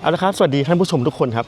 เอาละครับสวัสดีท่านผู้ชมทุกคนครับ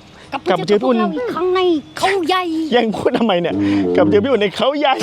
กลับมาเจอพี่อุ่นเราอีกครั้งในเขาใหญ่ยังพูดทำไมเนี่ยกลับมาเจอพี่อุ่นในเขาใหญ่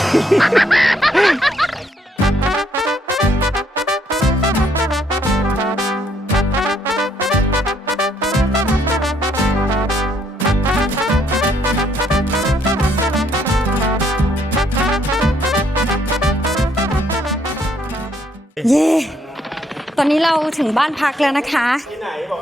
นนี้เราถึงบ้านพักแล้วนะคะ ที่ไหนบอก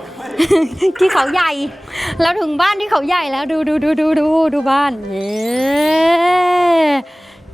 ที่เขาใหญ่ เราถึงบ้านที่เขาใหญ่แล้วดูดูดูดูดูดูบ้านเย้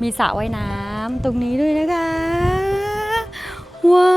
มีสระว่ายน้ำตรงนี้ด้วยนะคะ ว้า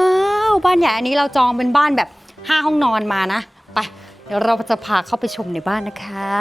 วบ้านใหญ่อันนี้เราจองเป็นบ้านแบบ5ห้องนอนมานะไปเดี๋ยวเราจะพาเข้าไปชมในบ้านนะคะ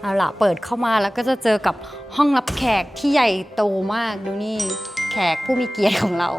เอาล่ะเปิดเข้ามาแล้วก็จะเจอกับห้องรับแขกที่ใหญ่โตมากดูนี่แขกผู้มีเกียรติของเรา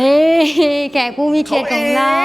นี่แขกผู้มีเกียรติของเรา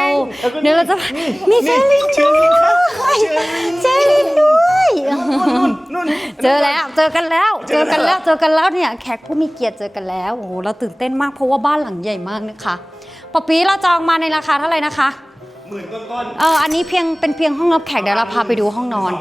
เดี๋ยวเราจะมีเจลินด้วยเจลินด้วยนุ่นเจอแล้วเจอกันแล้ว เจอกันแล้วเจอกันแล้วเนี่ยแขกผู้มีเกียรติเจอกันแล้วโอ้โหเราตื่นเต้นมากเพราะว่าบ้านหลังใหญ่มากนะคะปอปีเราจองมาในราคาเท่าไหร่นะคะหมื่นต้นเอออันนี้เพียงเป็นเพียงห้องรับแขกเดี๋ยวเราพาไปดูห้องนอน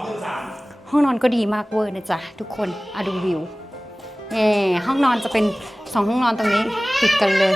ห้องนอนก็ดีมากเวอร์นะจ๊ะทุกคนอะดูวิว เอ่ห้องนอนจะเป็นสองห้องนอนตรงนี้ติดกันเลย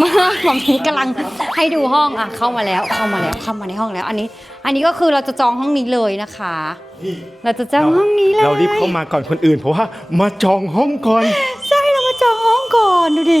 มาหมอมีกำลังให้ดูห้องอะเข้ามาแล้วเข้ามาแล้วเข้ามาในห้องแล้ว อันนี้ อันนี้ก็คือเราจะจองห้องนี้เลยนะคะๆนี่เราจะจองห้องนี้เลยเรารีบเข้ามาก่อนคนอื่น เพราะว่ามาจองห้องก่อนใช่เรามาจองห้องก่อนดูดิ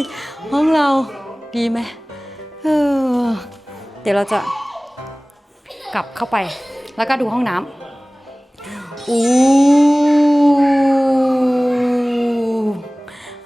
ห้องเราดีไหมเออเดี๋ยวเราจะกลับเข้าไป แล้วก็ดูห้องน้ำอู้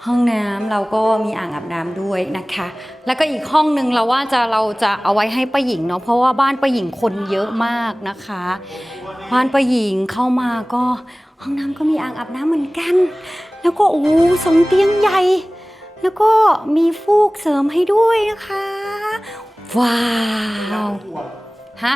ห้องน้ำเราก็มีอ่างอาบน้ำด้วยนะคะ แล้วก็อีกห้องหนึ่งเราว่าจะเราจะเอาไว้ให้ป้าหญิงเนาะเพราะว่าบ้านป้าหญิงคนเยอะมากนะคะ บ้านป้าหญิงเข้ามาก็ห้องน้ำก็มีอ่างอาบน้ำเหมือนกัน แล้วก็โอ้สองเตียงใหญ่ แล้วก็มีฟูกเสริมให้ด้วยนะคะ ว้าวฮะ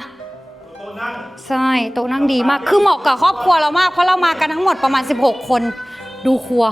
ใช่โต๊ะนั่งดีมากคือเหมาะกับครอบครัวเรามากเพราะเรามากันทั้งหมดประมาณ 16 คนดูครัว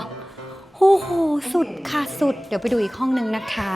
อ้โหสุดค่ะสุด เดี๋ยวไปดูอีกห้องหนึ่งนะคะ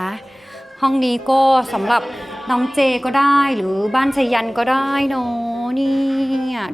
ห้องนี้ก็สำหรับน้องเจก็ได้หรือบ้านชยันก็ได้เนาะนี่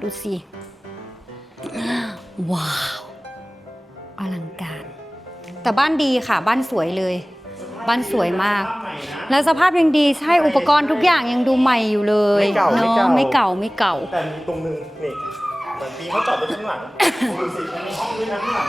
ดูสิ ว้าวอลังการ แต่บ้านดีค่ะ บ้านสวยเลย บ้านสวยมาก แล้วสภาพยังดีใช่อุปกรณ์ทุกอย่างยังดูใหม่อยู่เลยไม่เก่าไม่เนาะเก่าไม่เก่าไม่เก่า แต่มีตรงนึงนี่เหมือนปีเขาจอดรถข้างหลังดูสิมันมีห้องด้วยนะข้างหลัง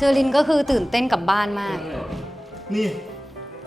เนี่ยเชอรินก็คือตื่นเต้นกับบ้านมาก นี่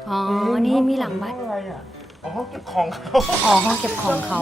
อ๋อ นี่มีหลังบ้านห้องอะไรอะอ๋อห้องเก็บของเขาอ๋อห้องเก็บของเขา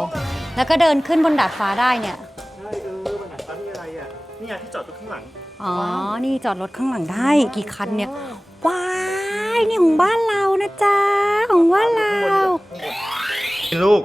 แล้วก็เดินขึ้นบนดาดฟ้าได้เนี่ย ใช่เออมันหนักตานี่อะไรอะนี่ไงที่จอดรถข้างหลังอ๋อ นี่จอดรถข้างหลังได้ กี่คันเนี่ย ว้าย นี่ของบ้านเรานะจ๊ะ ของบ้านเรา ลูก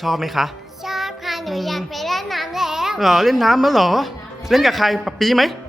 ชอบไหมคะ ชอบค่ะหนูอยากไปเล่นน้ำแล้ว เหรอเล่นน้ำแล้วเหรอ เล่นกับใครปับปีไหมมาปีอืม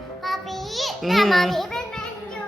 แต่มาปีเป็นแมนอยู่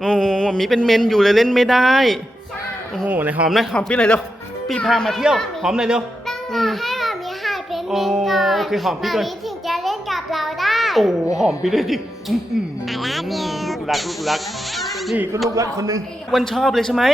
โอ้โหหมีเป็นเมนอยู่เลยเล่นไม่ได้โอ้โหไหนหอมหนะหอมปีหน่อยเร็วปีพามาเที่ยว หอมหน่อยเร็ว ต้องอืรอมให้มามีหายเป็นโอ้เมนก่อนโอเคหอมพี่มาก่อนมีถึงจะเล่นกับเราได้โอ้โหหอมปีด้วยดิอื้อหือรักเนี่ยลูกรักลูกรัก นี่ก็ลูกรักคนหนึงอ้วันชอบเลยใช่ไหม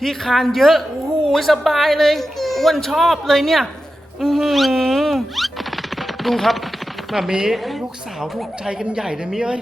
ที่คานเยอะโอ้โหสบายเลยอ้วันชอบเลยเนี่ย อือหือดูครับมามีลูกสาวถูกใจกันใหญ่เลยมีเอ้ย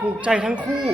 ถูกใจทั้งคู่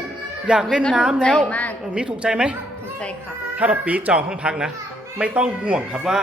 อยากเล่นน้ำแล้วถูกใจมาก เออมีถูกใจไหม ถูกใจค่ะ ถ้าแบบปีดจองห้องพักนะ ไม่ต้องห่วงครับว่า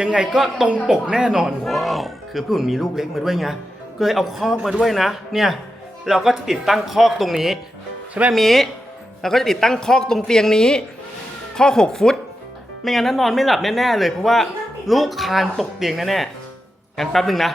ยังไงก็ตรงปกแน่นอนว้าวคือพี่หุ่นมีลูกเล็กมาด้วยไงก็เลยเอาคอกมาด้วยนะ เนี่ยเราก็จะติดตั้งคอกตรงนี้ ใช่ไหมมีเราก็จะติดตั้งคอกตรงเตียงนี้ คอกหกฟุต ไม่งั้นนนอนไม่หลับแน่ๆเลย เพราะว่าลูกคานตกเตียงแน่ๆงั้นแป๊บหนึ่งนะ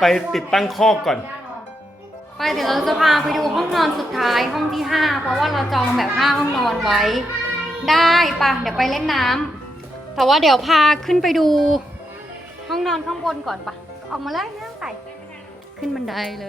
ไปติดตั้งคอกก่อน ไปเดี๋ยวเราจะพาไปดูห้องนอนสุดท้ายห้องที่ 5 เพราะว่าเราจองแบบ 5 ห้องนอนไว้ ได้ปะเดี๋ยวไปเล่นน้ำแต่ว่าเดี๋ยวพาขึ้นไปดู ห้องนอนข้างบนก่อนปะออกมาเลยไม่ต้องใส่ขึ้นบันไดเล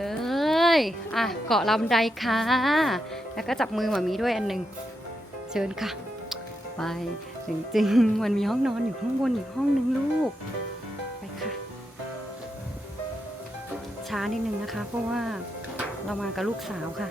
ยอะเกาะลำไดค่ะ แล้วก็จับมือหมามีด้วยอันหนึ่งเชิญค่ะ ไปจริงๆมันมีห้องนอนอยู่ข้างบนอีกห้องหนึ่งลูก ไปค่ะ ช้านิดนึงนะคะ เพราะว่า เรามากับลูกสาวค่ะ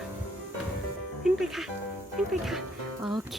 ขึ้นไปค่ะ ขึ้นไปค่ะ โอเค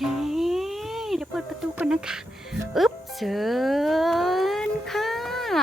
เดี๋ยวเปิดประตูก่อนนะคะ อึ๊บเชิญ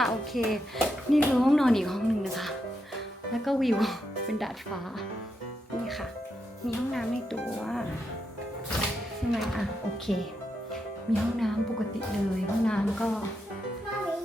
โอเค นี่คือห้องนอนอีกห้องหนึ่งนะคะ แล้วก็วิวเป็นดาดฟ้า นี่ค่ะ มีห้องน้ำในตัวใช่ไหมอะ โอเค มีห้องน้ำปกติเลย ห้องน้ำก็มามี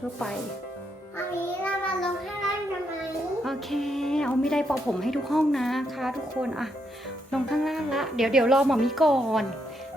ทั่วไป เค เอาไม่ได้ปอผมให้ทุกห้องนะคะทุกคนอะลงข้างล่างละ เดี๋ยวเดี๋ยวรอหมอมีก่อน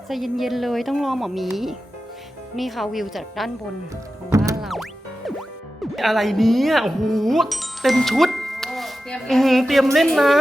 ใจะเย็นๆเลยต้องรอหมอมี นี่ค่ะวิวจากด้านบนของบ้านเรา อะไรเนี้โอ้โหเต็มชุดอื้อหือเตรียมเล่นน้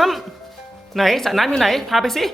ำไหนสระน้ำอยู่ไหน พาไปสิ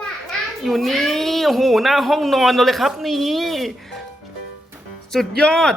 สระน้ำอยู่นี่โอ้โหหน้าห้องนอนเราเลยครับนี่ สุดยอด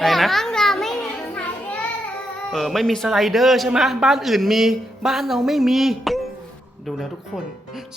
อะไรนะ ห้องเราไม่มีไฟเดอร์ เออไม่มีสไลเดอร์ใช่ไหมบ้านอื่นมี บ้านเราไม่มี ดูนะทุกคน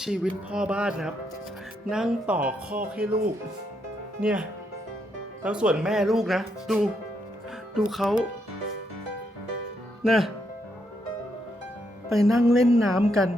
ชีวิตพ่อบ้านนะครับ นั่งต่อคอให้ลูก เนี่ยแล้วส่วนแม่ลูกนะ ดู ดูเขานะไปนั่งเล่นน้ำกัน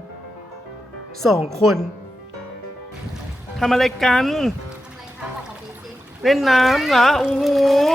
สองคนทำอะไรกัน เล่นน้ำเหรอโอ้โห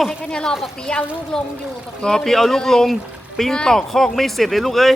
ใช่แค่นี้รอปะปีเอาลูกลงอยู่ปะรอปีเอาลูกลงปีนต่อคอกไม่เสร็จเลยลูกเอ้ย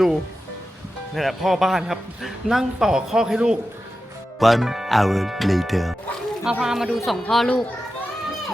ดูนี่แหละพ่อบ้านครับ นั่งต่อคอกให้ลูก One hour later. มาพามาดูสองพ่อลูก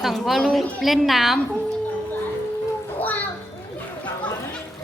สองพ่อลูกเล่นน้ำว้าว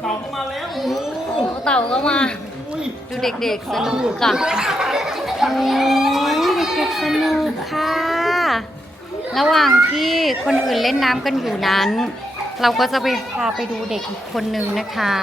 เต่าเข้ามาแล้วโอ้โหโอ้เต่าก็มา อุ้ยดูเด็กๆสนุกอะโอ้ยเด็กๆสนุกค่ะ ระหว่างที่คนอื่นเล่นน้ำกันอยู่นั้น เราก็จะไปพาไปดูเด็กอีกคนนึงนะคะ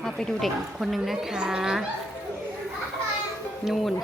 พาไปดูเด็กอีกคนนึงนะคะ นู่น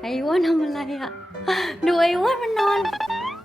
ไอ้อ้วนทำอะไรอะดูไอ้อ้วนมันนอน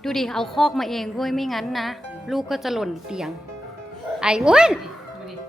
ดูดิ เอาคอกมาเองด้วยไม่งั้นนะ ลูกก็จะหล่นเตียง ไอ้อ้วน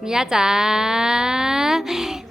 มียาจ๋า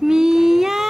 มียา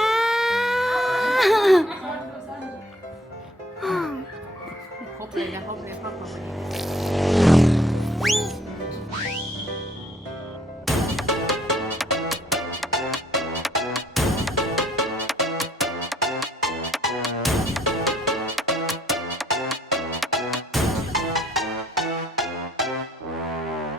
เลยนะครบเลยครบเลย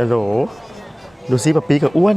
ฮัลโหลดูซิปะปีกับอ้วน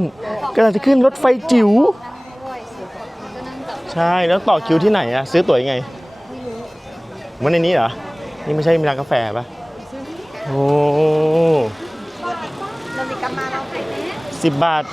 กำลังจะขึ้นรถไฟจิ๋ว ใช่แล้วต่อคิวที่ไหนอะซื้อตั๋วยังไงมันในนี้เหรอ นี่ไม่ใช่มีร้านกาแฟปะโอ้สิบบาท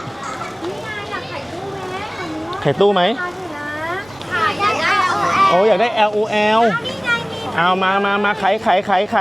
ไข่ตู้ไหมขายได้เอาเอาโอ้อยากได้ L O L เอามามามาไขไขไขไข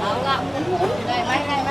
เอาละหมุนหมุนได้ไหมได้ไหม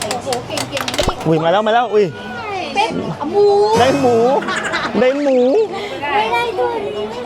โอ้โหเก่งเก่งๆนี่อุ้ยมาแล้วมาแล้วอุ้ยเป็นหมูได้หมู ได้หมู ไม่ได้ด้วย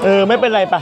เออ ไม่เป็นไรปะ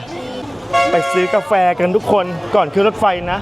ไปซื้อกาแฟกันทุกคนก่อนขึ้นรถไฟนะ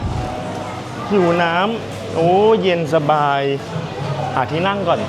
หิวน้ำโอ้เย็นสบายหาที่นั่งก่อน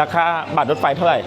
ราคาบัตรรถไฟเท่าไหร่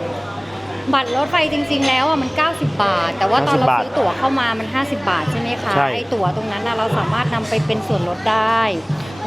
บัตรรถไฟจริง ๆ แล้วอะมัน 90 บาท แต่ว่าตอนเรา90บาทซื้อตั๋วเข้ามามัน 50 บาทใช่ไหมคะใช่ไอตั๋วตรงนั้นน่ะเราสามารถนำไปเป็นส่วนลดได้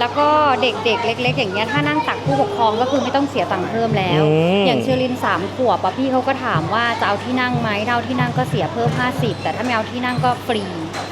แล้วก็เด็กๆ เล็ก ๆ อย่างเงี้ยถ้านั่งตักผู้ปกครองก็คือไม่ต้องเสียตังค์เพิ่มแล้วมอย่างเชอรินสามขวบอะพี่เขาก็ถามว่าจะเอาที่นั่งไหมถ้าเอาที่นั่งก็เสียเพิ่ม 50 แต่ถ้าไม่เอาที่นั่งก็ฟรี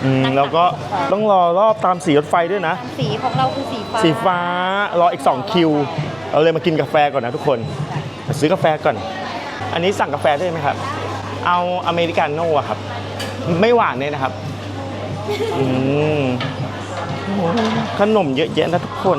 อืมนั่งแล้วก็ตักผู้ปครองต้องรอรอบตามสีรถไฟด้วยนะสีของเราคือสีฟ้าสีฟ้ารออีก 2 คิว เราเลยมากินกาแฟก่อนนะทุกคนมาซื้อกาแฟก่อน อันนี้สั่งกาแฟได้ไหมครับ เอาอเมริกาโน่อะครับ ไม่หวานเลยนะครับ อืมโอ้ ขนมเยอะแยะนะทุกคน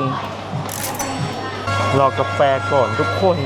รอกาแฟก่อนทุกคน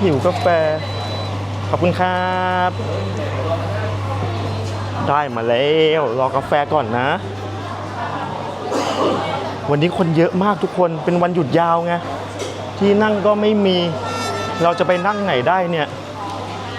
หิวกาแฟ ขอบคุณครับ ได้มาแล้ว รอกาแฟก่อนนะ วันนี้คนเยอะมากทุกคนเป็นวันหยุดยาวไงที่นั่งก็ไม่มี เราจะไปนั่งไหนได้เนี่ย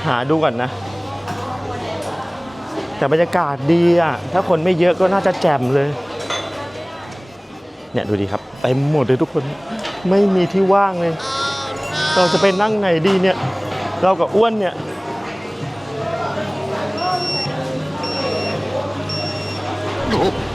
หาดูก่อนนะ แต่บรรยากาศดีอะ ถ้าคนไม่เยอะก็น่าจะแจ่มเลย เนี่ยดูดีครับเต็มหมดเลยทุกคนไม่มีที่ว่างเลย เราจะไปนั่งไหนดีเนี่ย เรากับอ้วนเนี่ย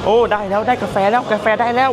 โอ้ได้แล้วได้กาแฟแล้วกาแฟได้แล้ว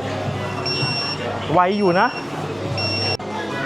ไวอยู่นะ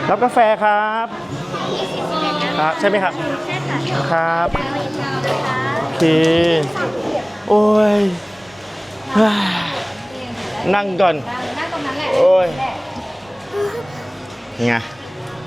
รับกาแฟครับครับใช่ไหมครับครับโอเคโอ้ยนั่งก่อน โอ้ยไง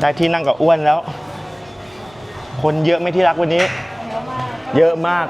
ได้ที่นั่งกับอ้วนแล้ว คนเยอะไหม่ที่รักวันนี้ เยอะมาก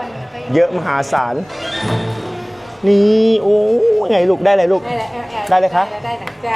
เยอะมหาศาล นี่โอ้ไงลูกได้อะไรลูก ได้เลยครับได้หนังใจ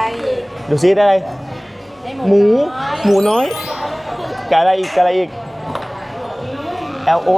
ดูซิได้อะไรหมูหมูน้อยกับอะไรอีกกับอะไรอีก L O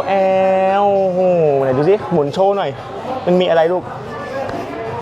L โอ้โหไหนดูสิหมุนโชว์หน่อย มันมีอะไรลูก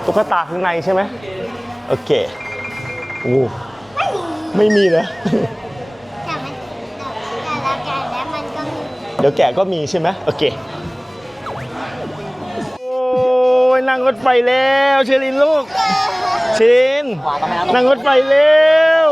ตุ๊กตาข้างในใช่ไหม โอเคโอ้ไม่มีเหรอแต่มันแต่ละแกะแล้วมันก็มีเดี๋ยวแกะก็มีใช่ไหมโอเค โอ้ยนั่งรถไฟแล้วเชลินลูกเชลินนั่งรถไฟแล้ว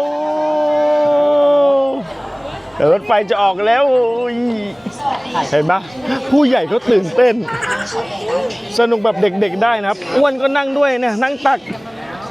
เดี๋ยวรถไฟจะออกแล้วอุ้ยเห็นไหมผู้ใหญ่ก็ตื่นเต้น สนุกแบบเด็กๆได้นะครับอ้วนก็นั่งด้วยเนี่ยนั่งตัก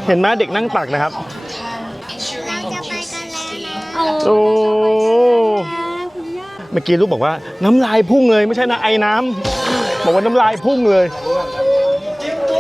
เห็นไหมเด็กนั่งตักนะครับเราจะไปกันแล้วนะโอ้เมื่อกี้ลูกบอกว่าน้ำลายพุ่งเลยไม่ใช่นะไอ้น้ำบอกว่าน้ำลายพุ่งเลย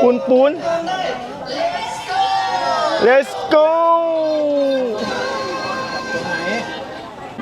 ปูนปูน let's go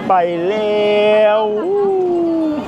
ไปแล้ว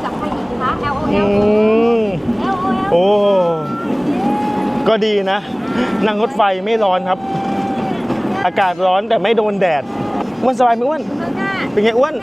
จับไปอีกคะ L O อื L ม L O L โอ้ก็ดีนะ นั่งรถไฟไม่ร้อนครับ อากาศร้อนแต่ไม่โดนแดดอ้วนสบายไหมอ้วน เป็นไงอ้วน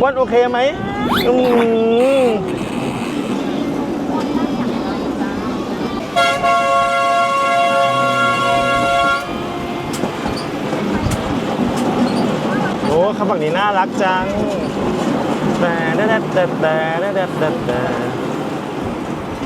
อ้วนโอเคไหมอืโอ้ข้างฝั่งนี้น่ารักจังแต่แต่แต่แต่แต่แต่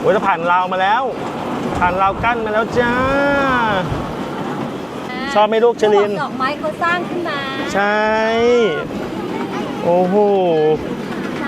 โอ้ยจะผ่านลาวมาแล้ว ผ่านราวกั้นมาแล้วจ้า ชอบไหมลูกเชลิน ดอกไม้เขาสร้างขึ้นมาใช่ โอ้โห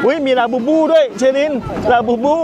อุ้ยมีลาบูบูด้วยเชลินลาบูบู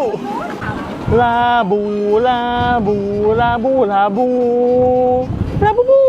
ลาบูลาบูลาบูลาบูลาบูบู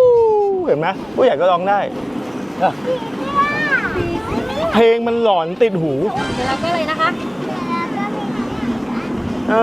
เห็นไหมผู้ใหญ่ก็ร้องได้อะเพลงมันหลอนติดหู เดี๋ยวเราก็เลยนะคะ เอ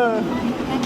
อ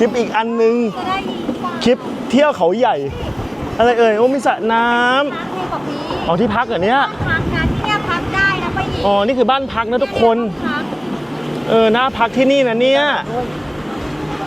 ลิปอีกอันหนึงจะได้ยินฟังคลิปเที่ยวเขาใหญ่ อะไรเอ่ยโอ้มีสระน้พักให้กับพี่ำอ๋อที่พักเหรอเนี่ยพักนะที่เนี่ยพักได้นะป้าหญิงอ๋อ นี่คือบ้านพักนะทุกคนพักเออน่าพักที่นี่นะเนี่ย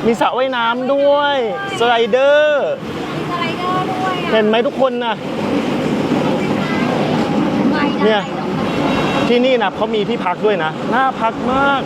มีสระว่ายน้ำด้วย สไลเดอร์มีสไลเดอร์ด้วยอะเห็นไหมทุกคนนะไปได้เนี่ยดอกไม้ที่นี่นะเขามีที่พักด้วยนะ น่าพักมาก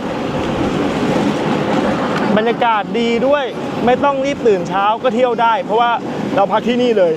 บรรยากาศดีด้วย ไม่ต้องรีบตื่นเช้าก็เที่ยวได้ เพราะว่าเราพักที่นี่เลย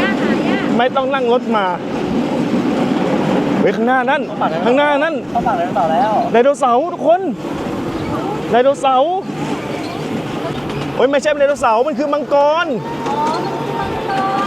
ย่าหาย่าไม่ต้องนั่งรถมาเฮ้ยข้างหน้านั่นข้างหน้านั่นเขาฝากอะไรต่อแล้ว ไดโนเสาร์ทุกคนไดโนเสาร์โอ้ยไม่ใช่ไดโนเสาร์มันคือมังกร อ๋อ มันคือมังกร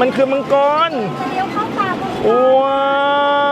มันคือมังกรจะเลี้ยวเข้าป่าตรงนี้ ว้า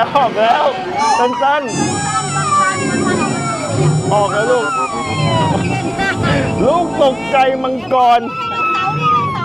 แล้วออกแล้วสั้นๆออกแล้วลูก ลูกตกใจมังกร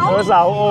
เออเสาโอ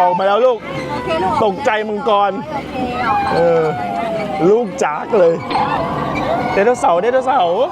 ออกมาแล้วลูกโอเคลูกตกใจมังกรโอเคออกเออ ลูกจากเลยไดโนเสาร์ไดโนเสาร์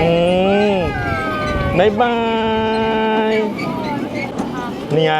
อืมบายบายนี่ไง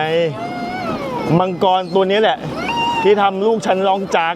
มังกรตัวนี้แหละ ที่ทำลูกฉันร้องจาก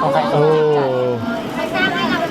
โอเคโอ้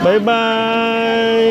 บายบาย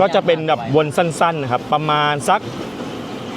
ก็จะเป็นแบบวนสั้นๆนะครับ ประมาณสัก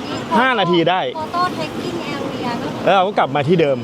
5 นาทีได้ โฟโต้เทคกิ้งแอเรียก็แล้วเราก็กลับมาที่เดิม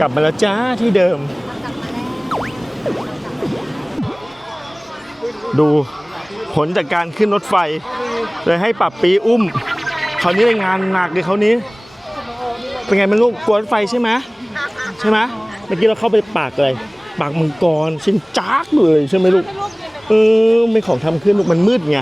กลับมาแล้วจ้าที่เดิม กลับมาแล้วดูผลจากการขึ้นรถไฟ เลยให้ปรับปีอุ้ม คราวนี้งานหนักเลยคราวนี้ เป็นไงมันลูกกวรถไฟใช่ไหมใช่ไหมเมื่อกี้เราเข้าไปปากอะไร ปากมังกรชิ้นจักเลยใช่ไหมลูก เออไม่ของทำขึ้นลูกมันมืดไง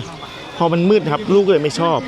พอมันมืดครับ ลูกเลยไม่ชอบ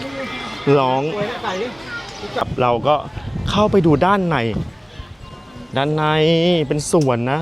ร้องกับเราก็เข้าไปดูด้านใน ด้านในเป็นสวนนะ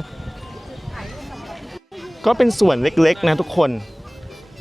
ก็เป็นสวนเล็กๆนะทุกคน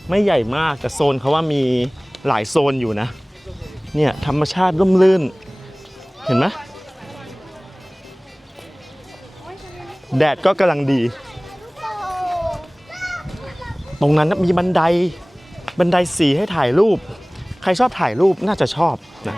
ไม่ใหญ่มากแต่โซนเขาว่ามีหลายโซนอยู่นะ เนี่ยธรรมชาติร่มรื่น เห็นไหมแดดก็กำลังดี ตรงนั้นมีบันไดบันไดสีให้ถ่ายรูป ใครชอบถ่ายรูปน่าจะชอบนะ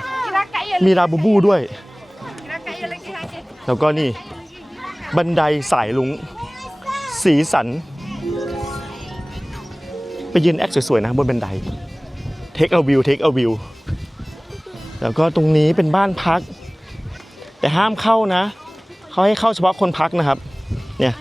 มีลาบูบูด้วย แล้วก็นี่ บันไดสายลุงสีสัน ไปยืนแอคสวยๆนะบนบันไดเทคเอาวิวเทคเอาวิว แล้วก็ตรงนี้เป็นบ้านพัก แต่ห้ามเข้านะ เขาให้เข้าเฉพาะคนพักนะครับ เนี่ย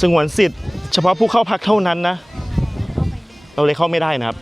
สงวนสิทธิ์เฉพาะผู้เข้าพักเท่านั้นนะ เราเลยเข้าไม่ได้นะครับ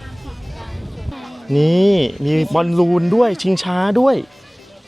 นี่มีบอลลูนด้วยชิงช้าด้วย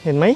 เห็นไหม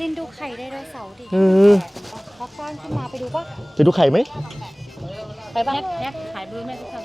ลินดูไข่ไดโนเสาร์ดิเออพอสร้างขึ้นมาไปดูป่ะจะดูไข่ไหมไปบ้างแน็กถ่ายบลูแม่ทุกครั้ง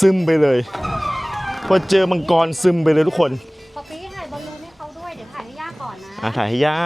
ซึมไปเลย พอเจอมังกรซึมไปเลยทุกคน อนนะอะถ่ายให้ย่า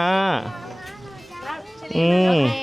อืมโอเค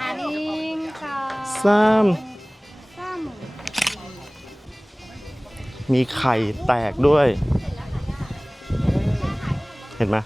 อันนี้ค่ะซ้ซ้ำมีไข่แตกด้วย เห็นไหม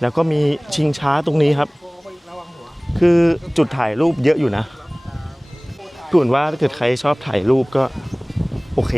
แล้วก็มีชิงช้าตรงนี้ครับ คือจุดถ่ายรูปเยอะอยู่นะส่วนว่าถ้าเกิดใครชอบถ่ายรูปก็ โอเค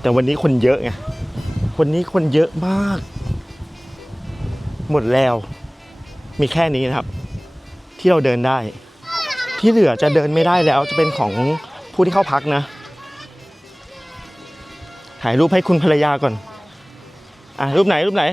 แต่วันนี้คนเยอะไง วันนี้คนเยอะมาก หมดแล้ว มีแค่นี้นะครับ ที่เราเดินได้ ที่เหลือจะเดินไม่ได้แล้วจะเป็นของผู้ที่เข้าพักนะ ถ่ายรูปให้คุณภรรยาก่อน อะรูปไหนรูปไหน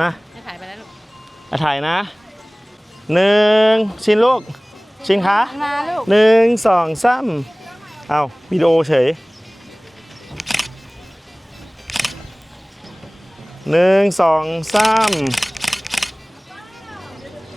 มาจะถ่ายไปแล้วลูกอะถ่ายนะหนึ่งชินลูก ชินคะำมาลูกหนึ่งสองสามเอาวิดีโอเฉย หนึ่งสองสาม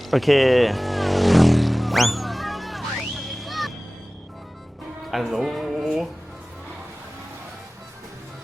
โอเคอะอัลโหล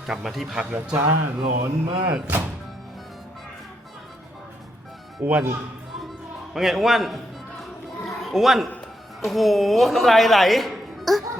กลับมาที่พักแล้วจ้าร้อนมากอ้วนว่าไงอ้วนอ้วนโอ้โหน้ำลายไหล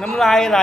น้ำลายไหล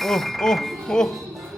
โอ้โอ้โอ้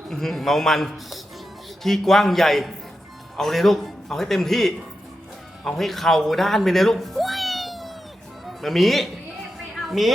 อื้อหือเมามัน ที่กว้างใหญ่ เอาเลยลูก เอาให้เต็มที่ เอาให้เข่าด้านไปเลยลูกมามี มี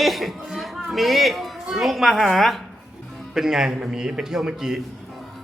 มี ลูกมาหา เป็นไงมามีไปเที่ยวเมื่อกี้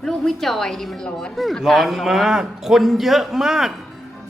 ลูกไม่จอยดิมันร้อนร้อนมาก คนเยอะมาก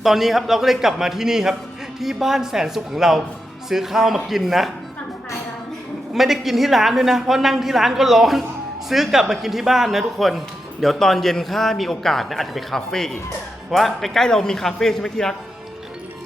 ตอนนี้ครับเราก็เลยกลับมาที่นี่ครับ ที่บ้านแสนสุขของเรา ซื้อข้าวมากินนะ ไม่ได้กินที่ร้านด้วยนะ เพราะนั่งที่ร้านก็ร้อน ซื้อกลับมากินที่บ้านนะทุกคน เดี๋ยวตอนเย็นถ้ามีโอกาสนะอาจจะไปคาเฟ่อีกเพราะว่าใกล้ๆเรามีคาเฟ่ใช่ไหมที่รัก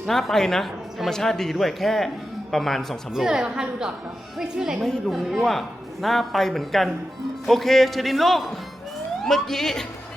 น่าไปนะ ธรรมชาติดีด้วยแค่ประมาณ2อสามโล ชื่ออะไรวะฮารูดอทเหรอเฮ้ยชื่ออะไรไม่รู้อะน่าไปเหมือนกัน โอเคเชดินลูก เมื่อกี้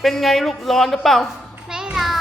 เป็นไงลูกร้อนหรือเปล่า ไม่ร้อ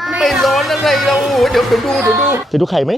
นไม่ร้อนอะไรเราโอ้โหเดี๋ยวเดี๋ยวดูเดี๋ยวดูจะดูไข่ไหม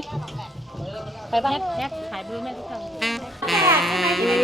ไปบ้างแน็กถ่ายบลูแม่ทุกครั้ง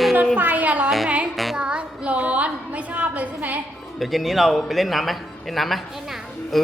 ขึ้นรถไฟอะร้อนไหมร้อน ร้อน ไม่ชอบเลยใช่ไหม เดี๋ยวเย็นนี้เราไปเล่นน้ำไหมเล่นน้ำไหมไอ้หนามเอ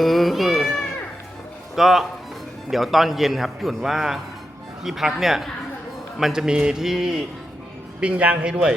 อ ก็เดี๋ยวตอนเย็นครับพี่หุ่นว่าที่พักเนี่ย มันจะมีที่ปิ้งย่างให้ด้วย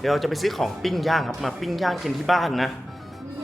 เดี๋ยวเราจะไปซื้อของปิ้งย่างครับมาปิ้งย่างกินที่บ้านนะ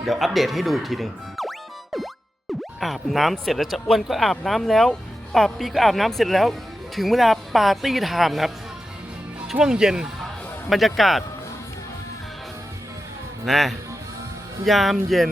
เดี๋ยวอัปเดตให้ดูอีกทีหนึ่งอาบน้ำเสร็จแล้วจะอ้วนก็อาบน้ำแล้วป่าปีก็อาบน้ำเสร็จแล้ว ถึงเวลาปาร์ตี้ไทม์นะครับ ช่วงเย็นบรรยากาศนะ ยามเย็น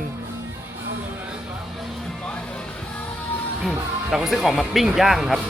เราก็ซื้อของมาปิ้งย่างครับ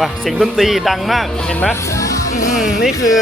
ว้าเสียงดนตรีดังมากเห็นไหมอื้อหือนี่คือ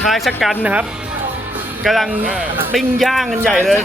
ชายชะกันนะครับกำลังปิ้งย่างกันใหญ่เลย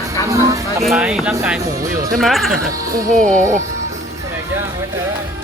ทำร้ายร่างกายหมูอยู่ใช่ไหมโอ้โหแตกย่างไว้ใจได้แต่ว่า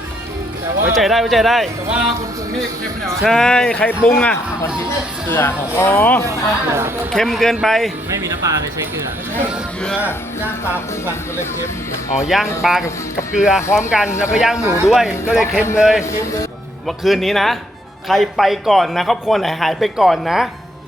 ไว้ใจได้ไว้ใจได้ แต่ว่าคนปรุงนี่เค็มหน่อยใช่ใครปรุงอะ คนที่เกลือของอ๋อ เค็มเกินไป ไม่มีน้ำปลาเลยใช้เกลือ เกลือย่างปลาคู่กันก็เลยเค็มอ๋อย่างปลากับกับเกลือพร้อมกันแล้วก็ย่างหมูด้วย ก็เลยเค็มเลยเมื่อคืนนี้นะ ใครไปก่อนนะครอบครัวไหนหายไปก่อนนะ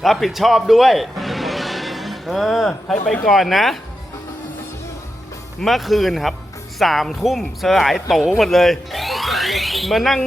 รับผิดชอบด้วย เออใครไปก่อนนะ เมื่อคืนครับสามทุ่มสลายโตหมดเลย มานั่ง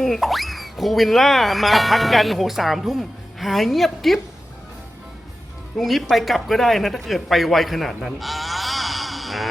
พูลวิลล่ามาพักกันโหสามทุ่มหายเงียบกิ๊บลุงนี้ไปกลับก็ได้นะ ถ้าเกิดไปไวขนาดนั้น อ่า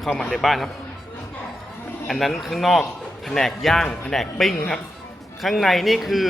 เข้ามาในบ้านครับ อันนั้นข้างนอกแผนกย่างแผนกปิ้งครับ ข้างในนี่คือ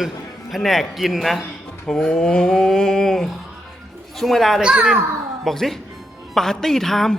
แผนกกินนะโอ้ช่วงเวลาอะไรเชลินบอกสิปาร์ตี้ไทม์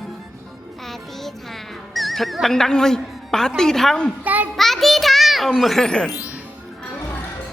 ปาร์ตี้ไทม์ชัดดังๆเลยปาร์ตี้ไทม์เดินปาร์ตี้ไทม์ เอามา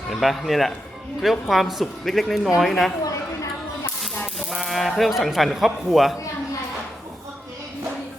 เห็นปะนี่แหละเรียกว่าความสุขเล็กๆน้อยๆนะ มาเพื่อสังสรรค์ครอบครัว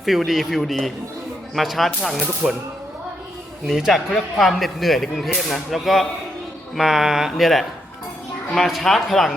ฟิลดีฟิลดี มาชาร์จพลังนะทุกคน หนีจากเขาเรียกความเหน็ดเหนื่อยในกรุงเทพนะ แล้วก็มาเนี่ยแหละ มาชาร์จพลัง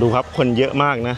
ดูครับคนเยอะมากนะ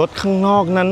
รถข้างนอกนั้น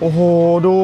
โอ้โห ดู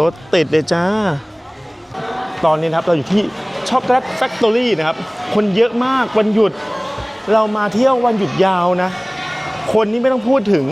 รถติดเลยจ้า ตอนนี้นะครับเราอยู่ที่ช็อกโกแลตแฟคทอรี่นะครับ คนเยอะมากวันหยุด เรามาเที่ยววันหยุดยาวนะ คนนี้ไม่ต้องพูดถึง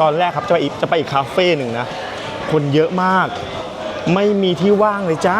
ตอนแรกครับจะไปอีกจะไปอีกคาเฟ่หนึ่งนะ คนเยอะมาก ไม่มีที่ว่างเลยจ้า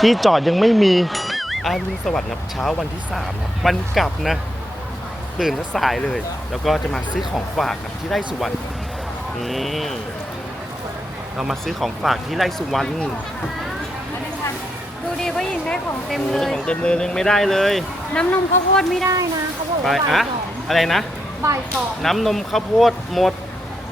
ที่จอดยังไม่มีอารุณสวัสดิ์นะเช้าวันที่3นะวันกลับนะ ตื่นซะสายเลย แล้วก็จะมาซื้อของฝากนะที่ไร่สุวรรณนี่เรามาซื้อของฝากที่ไร่สุวรรณดูดีว่ายิงได้ของเต็มโอ้เลโหยของเต็มเลยยังไม่ได้เลยน้ำนมข้าวโพดไม่ได้นะเขาบอกบ่าว่ายบ่าอะยสองอะไรนะ บ่ายสองน้ำนมข้าวโพดหมด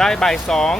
ได้บ่ายสอง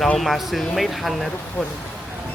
เรามาซื้อไม่ทันนะทุกคน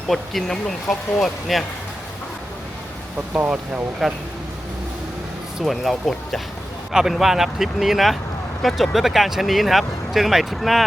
อดกินน้ำนมข้าวโพดเนี่ยก็ต่อแถวกัน ส่วนเราอดจ้ะ เอาเป็นว่านะครับทริปนี้นะ ก็จบด้วยประการชนนี้นะครับ เจอกันใหม่ทริปหน้า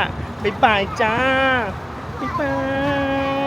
บ๊ายบายจ้า บ๊ายบา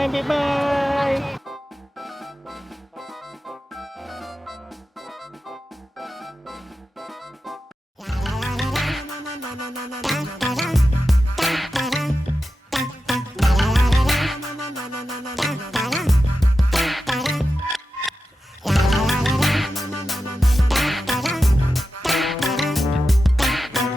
ย บ๊ายบาย